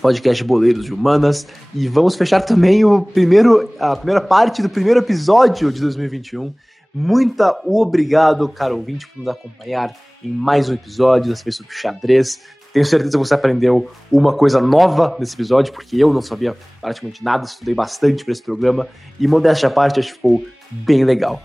podcast Boleiros de Humanas e vamos fechar também o primeiro a primeira parte do primeiro episódio de 2021. Muita obrigado, caro ouvinte, por nos acompanhar em mais um episódio, dessa vez sobre xadrez. Tenho certeza que você aprendeu uma coisa nova nesse episódio, porque eu não sabia praticamente nada, estudei bastante para esse programa e modéstia à parte, acho que ficou bem legal.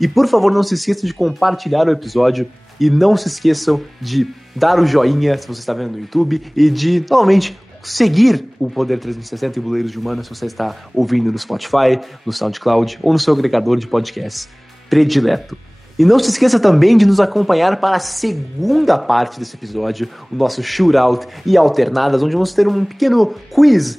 E por favor, não se esqueçam de compartilhar o episódio e não se esqueçam de dar o joinha se você está vendo no YouTube e de, novamente, seguir o Poder 360 e Boleiros de Humanos se você está ouvindo no Spotify, no SoundCloud ou no seu agregador de podcasts predileto. E não se esqueça também de nos acompanhar para a segunda parte desse episódio, o nosso shootout e alternadas, onde vamos ter um pequeno quiz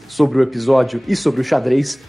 sobre o episódio e sobre o xadrez.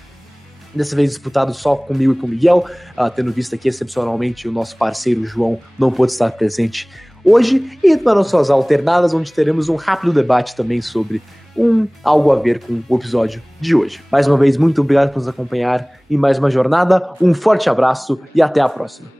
Dessa vez disputado só comigo e com o Miguel, uh, tendo visto aqui excepcionalmente o nosso parceiro João não pôde estar presente hoje, e para nossas alternadas, onde teremos um rápido debate também sobre um algo a ver com o episódio de hoje. Mais uma vez, muito obrigado por nos acompanhar em mais uma jornada, um forte abraço e até a próxima.